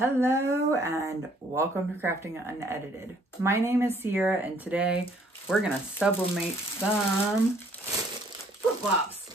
Hello and welcome to Crafting Unedited. My name is Sierra and today we're gonna sublimate some flip-flops.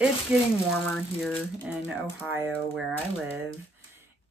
It's getting warmer here in Ohio where I live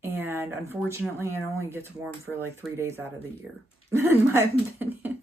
and unfortunately it only gets warm for like three days out of the year in my opinion.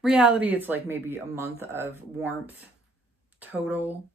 Reality it's like maybe a month of warmth total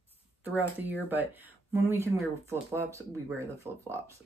throughout the year but when we can wear flip-flops we wear the flip-flops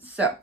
so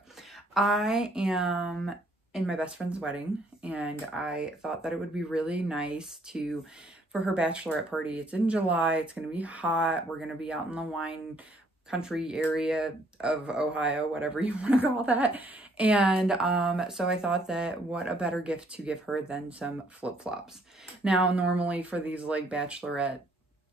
I am in my best friend's wedding and I thought that it would be really nice to, for her bachelorette party, it's in July, it's going to be hot, we're going to be out in the wine country area of Ohio, whatever you want to call that. And um, so I thought that what a better gift to give her than some flip-flops. Now, normally for these like bachelorette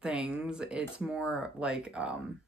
things, it's more like um,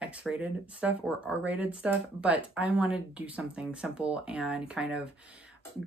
X-rated stuff or R-rated stuff, but I wanted to do something simple and kind of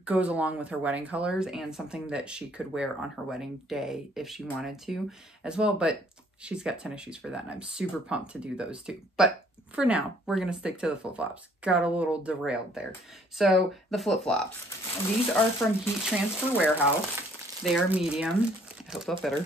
goes along with her wedding colors and something that she could wear on her wedding day if she wanted to as well, but she's got tennis shoes for that and I'm super pumped to do those too. But for now, we're going to stick to the flip-flops. Got a little derailed there. So the flip-flops. These are from Heat Transfer Warehouse. They are medium. I hope fit her.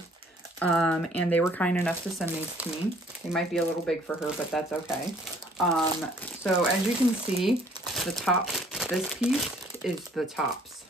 Um, and they were kind enough to send these to me. They might be a little big for her, but that's okay. Um, so as you can see, the top, this piece is the tops,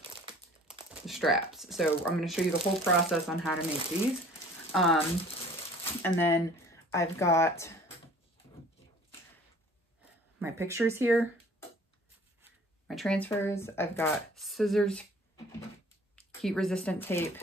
the straps. So I'm going to show you the whole process on how to make these. Um, and then I've got my pictures here, my transfers. I've got scissors, heat resistant tape,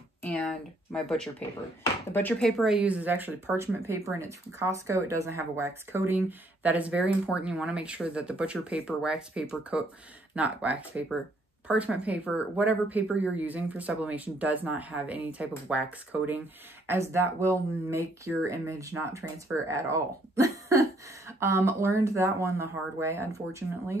and my butcher paper. The butcher paper I use is actually parchment paper and it's from Costco. It doesn't have a wax coating. That is very important. You want to make sure that the butcher paper, wax paper, coat, not wax paper, parchment paper, whatever paper you're using for sublimation does not have any type of wax coating as that will make your image not transfer at all. um, learned that one the hard way, unfortunately,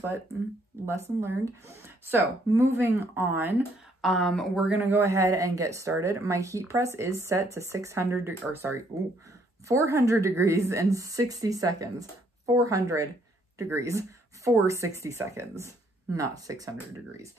but mm, lesson learned. So moving on, um, we're going to go ahead and get started. My heat press is set to 600, or sorry, ooh, 400 degrees and 60 seconds. 400 degrees for 60 seconds, not 600 degrees.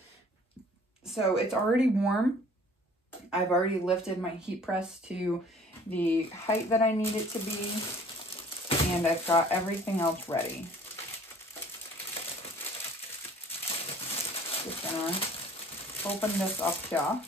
So it's already warm. I've already lifted my heat press to the height that I need it to be. And I've got everything else ready. Just gonna open this up here.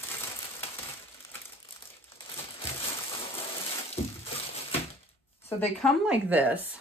So they come like this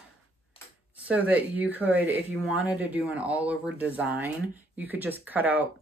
so that you could, if you wanted to do an all over design, you could just cut out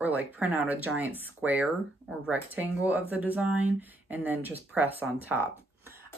or like print out a giant square or rectangle of the design and then just press on top.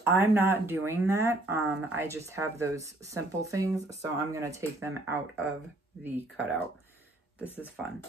I'm not doing that. Um, I just have those simple things, so I'm going to take them out of the cutout. This is fun.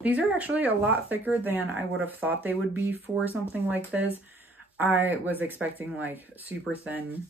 These are actually a lot thicker than I would have thought they would be for something like this. I was expecting like super thin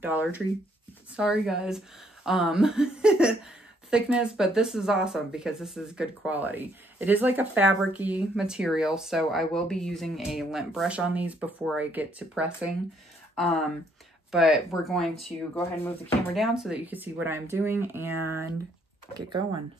Dollar Tree. Sorry guys. Um, thickness, but this is awesome because this is good quality. It is like a fabricy material, so I will be using a lint brush on these before I get to pressing. Um, but we're going to go ahead and move the camera down so that you can see what I'm doing and get going.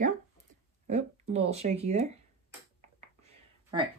Go. Oop, a little shaky there. All right.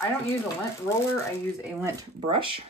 I don't use a lint roller. I use a lint brush.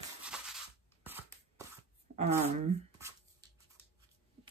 Um,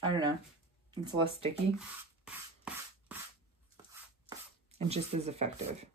I don't know. It's less sticky. And just as effective.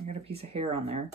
I got a piece of hair on there.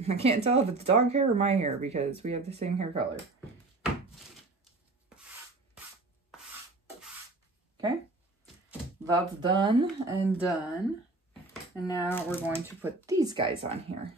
I can't tell if it's dog hair or my hair because we have the same hair color. Okay, that's done and done. And now we're going to put these guys on here.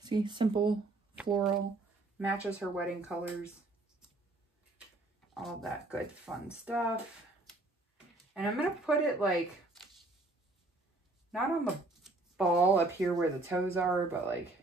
See, simple, floral, matches her wedding colors. All that good fun stuff. And I'm going to put it like, not on the ball up here where the toes are, but like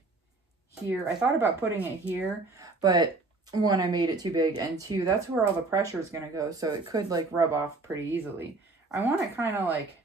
here. I thought about putting it here, but one, I made it too big, and two, that's where all the pressure is going to go, so it could, like, rub off pretty easily. I want it kind of, like,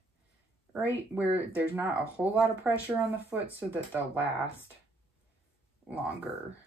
right where there's not a whole lot of pressure on the foot so that they'll last longer.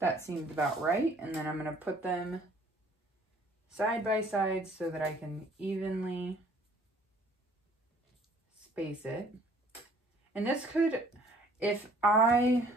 That seems about right. And then I'm going to put them side by side so that I can evenly space it. And this could, if I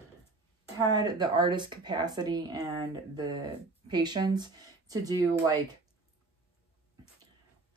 had the artist capacity and the patience to do like,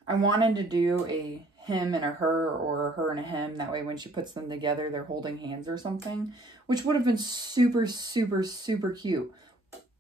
I wanted to do a him and a her or a her and a him. That way when she puts them together, they're holding hands or something, which would have been super, super, super cute.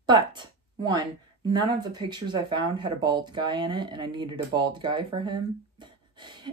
But one, none of the pictures I found had a bald guy in it and I needed a bald guy for him.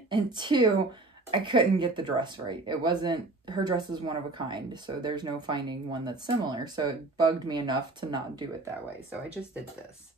And two, I couldn't get the dress right. It wasn't, her dress is one of a kind, so there's no finding one that's similar. So it bugged me enough to not do it that way. So I just did this.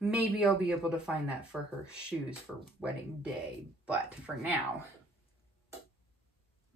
Maybe I'll be able to find that for her shoes for wedding day. But for now,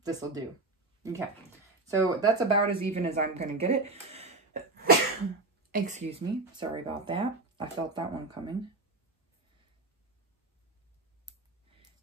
this will do. Okay. So that's about as even as I'm going to get it. Excuse me. Sorry about that. I felt that one coming.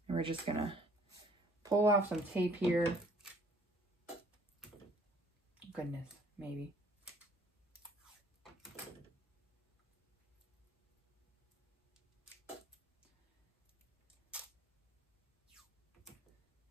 And we're just to pull off some tape here. Goodness, maybe.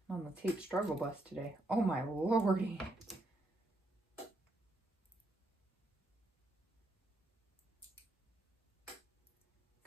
on the tape struggle bus today. Oh my lordy.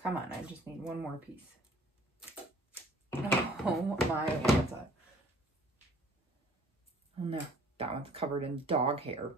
Come on, I just need one more piece. Oh my, what's? Oh no, that one's covered in dog hair.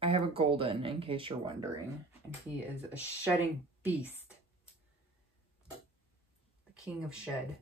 I have a golden, in case you're wondering, and he is a shedding beast The king of shed.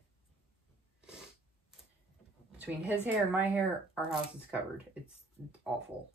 Between his hair and my hair, our house is covered. It's awful.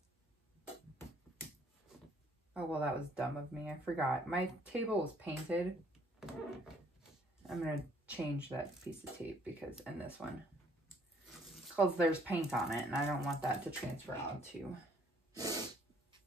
Oh, well, that was dumb of me. I forgot. My table was painted. I'm going to change that piece of tape because, in this one, because there's paint on it, and I don't want that to transfer onto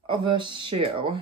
the shoe.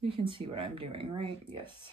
You can see what I'm doing, right? Yes.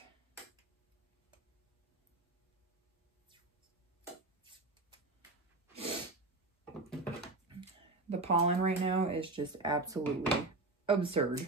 The pollen right now is just absolutely absurd,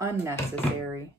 unnecessary,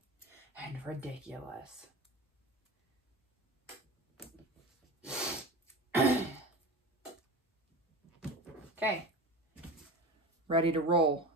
and ridiculous. okay, ready to roll.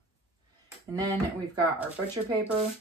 And then we've got our butcher paper.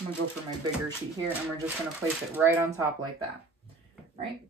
I'm gonna go for my bigger sheet here and we're just gonna place it right on top like that, right?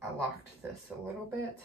I locked this a little bit.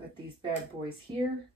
Put these bad boys here.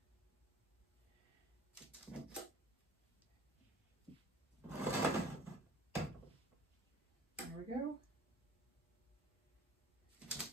There we go.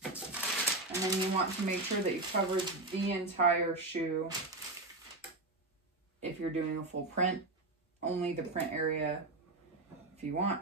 And then you want to make sure that you cover the entire shoe if you're doing a full print, only the print area if you want,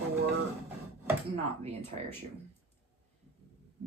or not the entire shoe.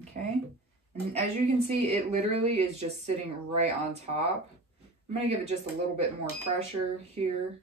Okay, and as you can see, it literally is just sitting right on top. I'm going to give it just a little bit more pressure here.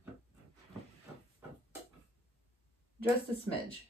Just a smidge.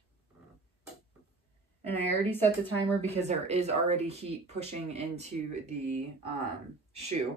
And I already set the timer because there is already heat pushing into the um, shoe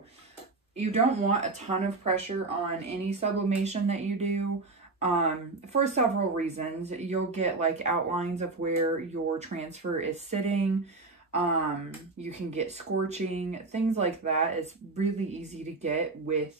you don't want a ton of pressure on any sublimation that you do um, for several reasons. You'll get like outlines of where your transfer is sitting. Um, you can get scorching, things like that. It's really easy to get with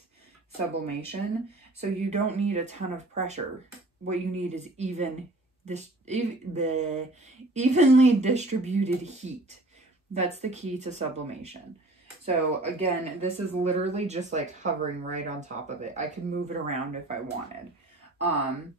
sublimation. So you don't need a ton of pressure. What you need is even this the evenly distributed heat. That's the key to sublimation. So again, this is literally just like hovering right on top of it. I could move it around if I wanted. Um,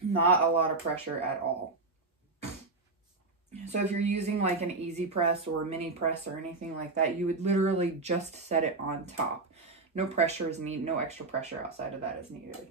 not a lot of pressure at all. So if you're using like an easy press or a mini press or anything like that, you would literally just set it on top. No pressure is needed, no extra pressure outside of that is needed.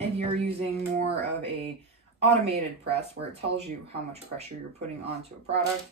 If you're using more of a automated press where it tells you how much pressure you're putting onto a product,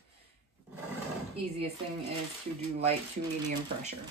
easiest thing is to do light to medium pressure.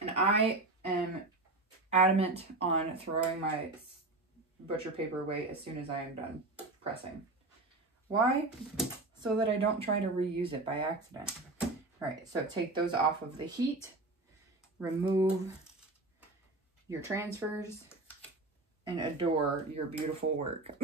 And I am adamant on throwing my butcher paper away as soon as I am done pressing. Why? So that I don't try to reuse it by accident. All right, so take those off of the heat, remove your transfers, and adore your beautiful work.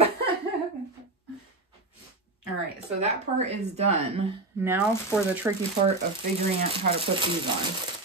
All right, so that part is done. Now for the tricky part of figuring out how to put these on.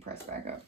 Press back up.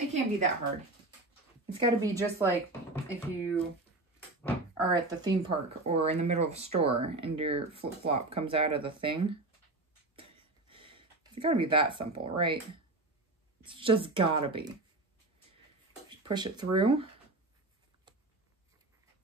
It can't be that hard. It's got to be just like if you are at the theme park or in the middle of a store and your flip-flop comes out of the thing it's gotta be that simple, right? It's just gotta be. Just push it through.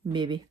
Maybe.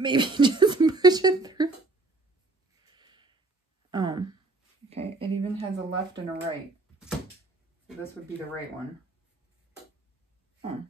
Maybe just push it through. Um, okay, it even has a left and a right. So this would be the right one. Hmm.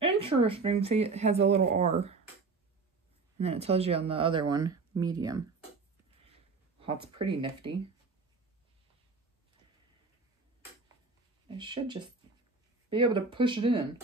Interesting. See, it has a little R. And then it tells you on the other one, medium. That's pretty nifty. I should just be able to push it in.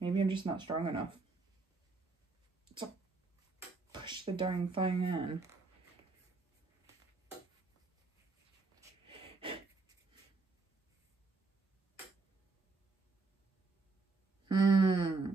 Maybe I'm just not strong enough. Push the darn thing in. Hmm.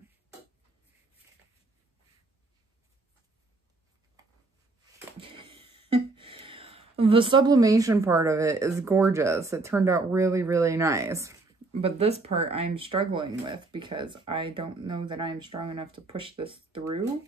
The sublimation part of it is gorgeous. It turned out really, really nice. But this part I'm struggling with because I don't know that I'm strong enough to push this through.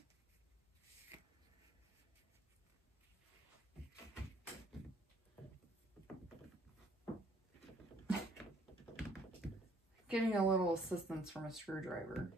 Getting a little assistance from a screwdriver.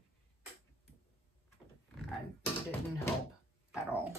I didn't help at all.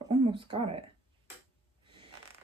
I almost got it.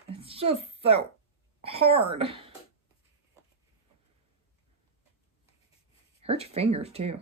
It's just so hard. Hurt your fingers too.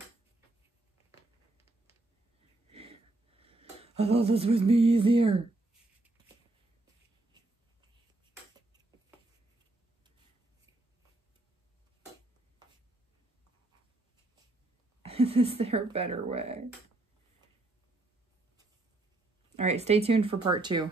I thought this would be easier. Is there a better way? All right, stay tuned for part two.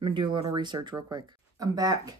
I'm gonna do a little research real quick. I'm back,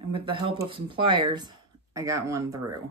and with the help of some pliers, I got one through.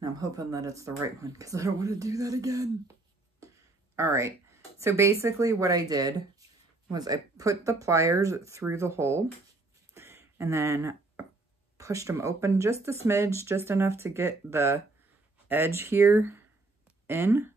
And I'm hoping that it's the right one because I don't want to do that again. All right, so basically what I did was I put the pliers through the hole and then pushed them open just a smidge, just enough to get the edge here in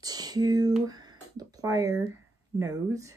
to the plier nose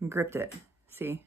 and gripped it, see?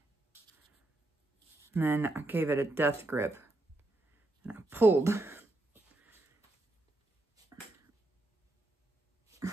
And then I gave it a death grip and I pulled.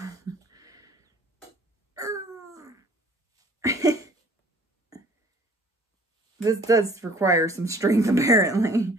this does require some strength apparently.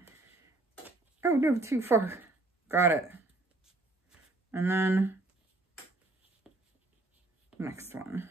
Oh no, too far. Got it. And then next one.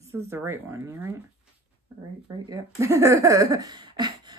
This is the right one, right? Right, right, yep.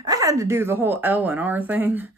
I had to do the whole L and R thing.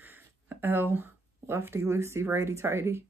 L, lefty loosey, righty tighty.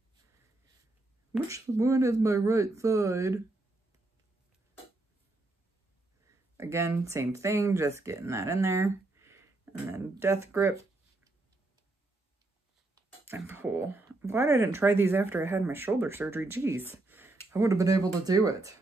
Which one is my right side? Again, same thing, just getting that in there. And then death grip and pull. I'm glad I didn't try these after I had my shoulder surgery. Jeez, I would have been able to do it.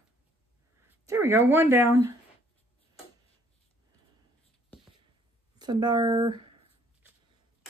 There we go, one down. Tadar.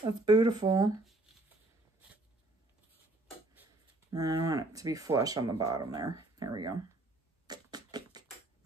That's beautiful. I want it to be flush on the bottom there. There we go.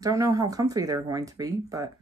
Don't know how comfy they're going to be, but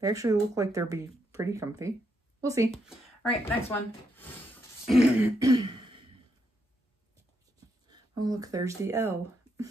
they actually look like they'll be pretty comfy. We'll see. All right, next one. oh, look, there's the L. All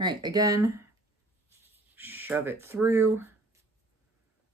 right, again, shove it through.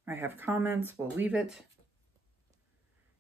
I have comments, we'll leave it.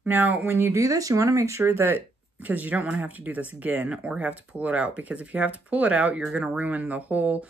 Now, when you do this, you want to make sure that, because you don't want to have to do this again or have to pull it out, because if you have to pull it out, you're going to ruin the whole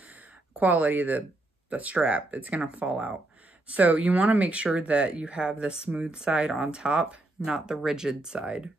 quality of the, the strap. It's going to fall out. So you want to make sure that you have the smooth side on top, not the rigid side.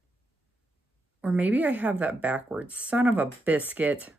Or maybe I have that backwards. Son of a biscuit.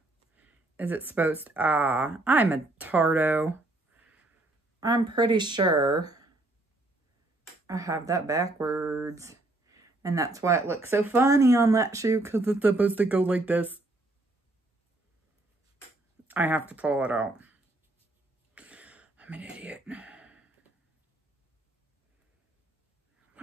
Is it supposed? Ah, I'm a tardo. I'm pretty sure I have that backwards. And that's why it looks so funny on that shoe because it's supposed to go like this. I have to pull it out. I'm an idiot.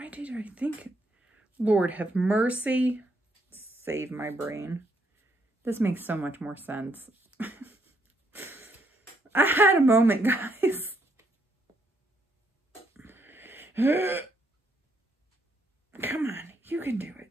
Why did I think? Lord have mercy. Save my brain. This makes so much more sense. I had a moment, guys. Come on, you can do it.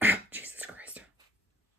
Jesus Christ.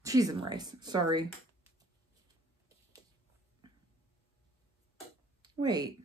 Cheese and rice, sorry. Wait.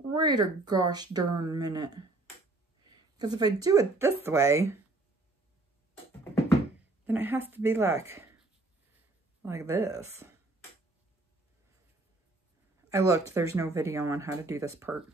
Wait a gosh darn minute. Because if I do it this way, then it has to be like, like this. I looked, there's no video on how to do this part.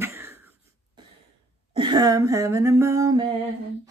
I'm having a moment.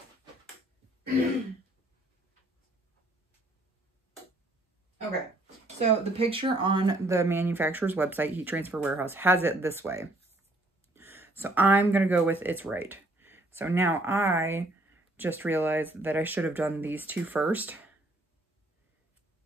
okay, so the picture on the manufacturer's website, Heat Transfer Warehouse, has it this way. So I'm going to go with it's right. So now I just realized that I should have done these two first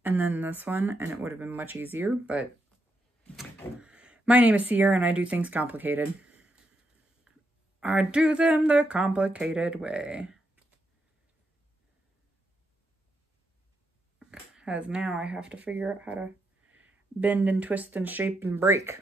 and then this one, and it would have been much easier, but my name is Sierra, and I do things complicated. I do them the complicated way. As now I have to figure out how to bend and twist and shape and break.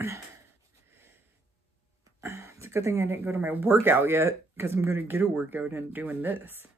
It's a good thing I didn't go to my workout yet because I'm going to get a workout and doing this.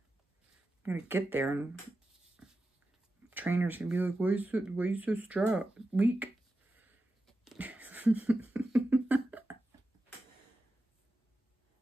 I'm going to get there and trainers going to be like, why you so, why you so strong, weak?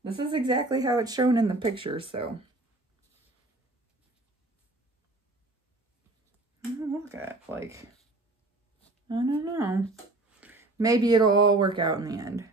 this is exactly how it's shown in the picture, so. Look at like, I don't know. Maybe it'll all work out in the end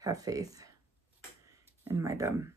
have faith in my dumb,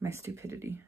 my stupidity.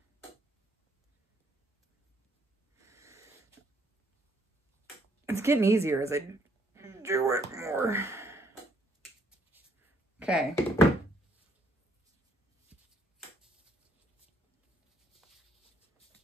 It's getting easier as I do it more. Okay.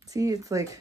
See, it's like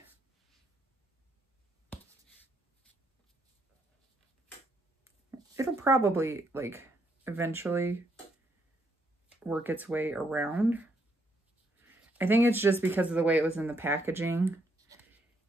it'll probably like eventually work its way around. I think it's just because of the way it was in the packaging.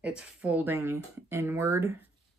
It's folding inward,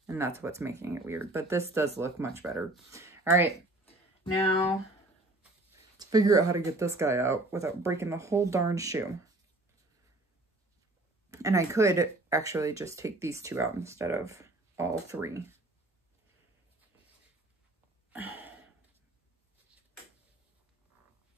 and that's what's making it weird. But this does look much better. All right, now let's figure out how to get this guy out without breaking the whole darn shoe. And I could actually just take these two out instead of all three.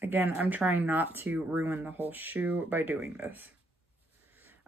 Again, I'm trying not to ruin the whole shoe by doing this.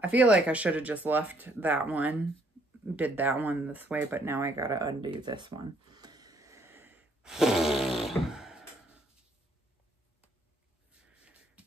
I feel like I should have just left that one, did that one this way, but now I gotta undo this one. I'm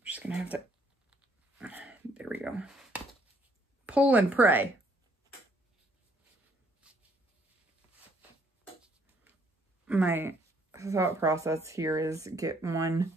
just gonna have to, there we go pull and pray. my thought process here is get one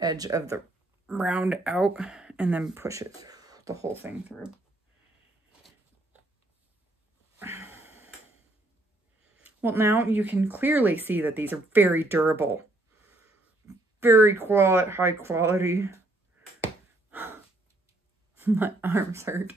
edge of the round out and then push it the whole thing through. Well, now you can clearly see that these are very durable. Very quality, high quality. My arms hurt.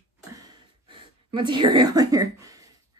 Material here.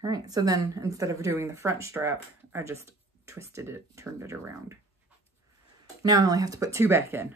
All right, so then instead of doing the front strap, I just twisted it, turned it around. Now I only have to put two back in.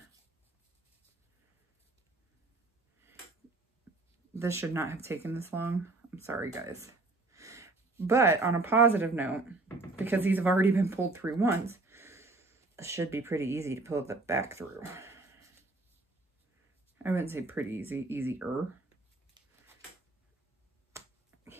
This should not have taken this long. I'm sorry, guys. But on a positive note, because these have already been pulled through once, it should be pretty easy to pull the back through. I wouldn't say pretty easy, easier.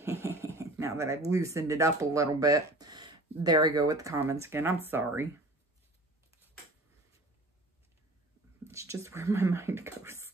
now that I've loosened it up a little bit. There I go with the comments again. I'm sorry. It's just where my mind goes.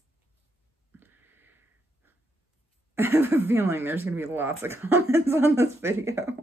I have a feeling there's going to be lots of comments on this video.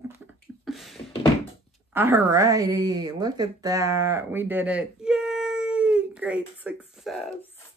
Alrighty, look at that. We did it. Yay! Great success.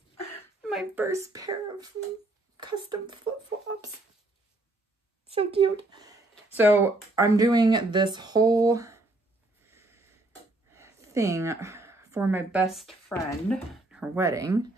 My first pair of custom flip-flops. So cute. So I'm doing this whole thing for my best friend, her wedding.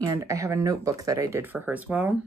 And I have a notebook that I did for her as well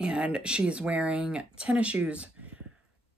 and she's wearing tennis shoes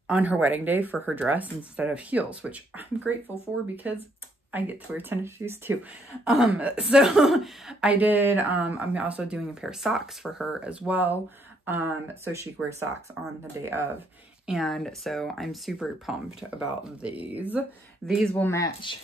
on her wedding day for her dress instead of heels, which I'm grateful for because I get to wear tennis shoes too. Um, so I did, um, I'm also doing a pair of socks for her as well. Um, so she wears socks on the day of. And so I'm super pumped about these. These will match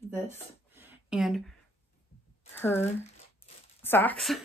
this and her socks.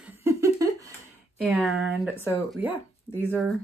And so, yeah, these are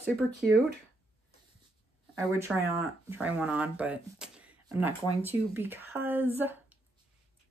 super cute. I would try on try one on, but I'm not going to because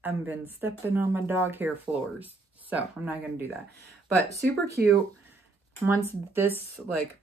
I've been stepping on my dog hair floors. So I'm not going to do that. But super cute. Once this like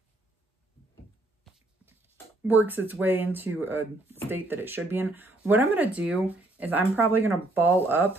works its way into a state that it should be in, what I'm going to do is I'm probably going to ball up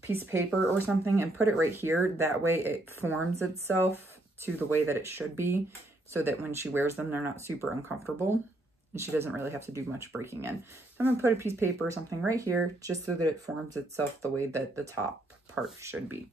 piece of paper or something and put it right here. That way it forms itself to the way that it should be so that when she wears them, they're not super uncomfortable and she doesn't really have to do much breaking in. So I'm gonna put a piece of paper or something right here just so that it forms itself the way that the top part should be.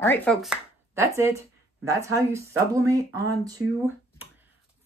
All right, folks, that's it. That's how you sublimate onto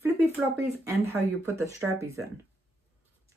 flippy floppies and how you put the strappies in.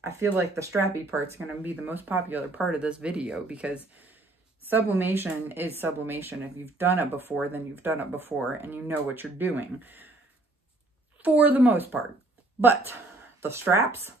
I feel like the strappy part's gonna be the most popular part of this video because Sublimation is sublimation. If you've done it before, then you've done it before and you know what you're doing for the most part. But the straps,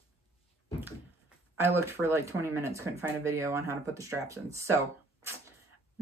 I looked for like 20 minutes, couldn't find a video on how to put the straps in. So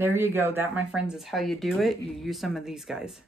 there you go. That, my friends, is how you do it. You use some of these guys.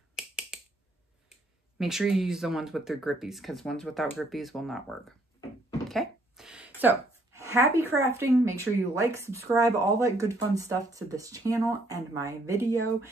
Make sure you use the ones with their grippies because ones without grippies will not work. Okay? So happy crafting. Make sure you like, subscribe, all that good fun stuff to this channel and my video.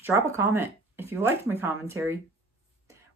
Drop a comment if you liked my commentary.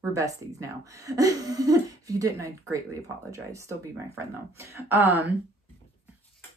We're besties now. if you didn't, I'd greatly apologize. Still be my friend though. Um,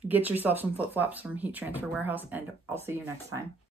get yourself some flip-flops from Heat Transfer Warehouse and I'll see you next time.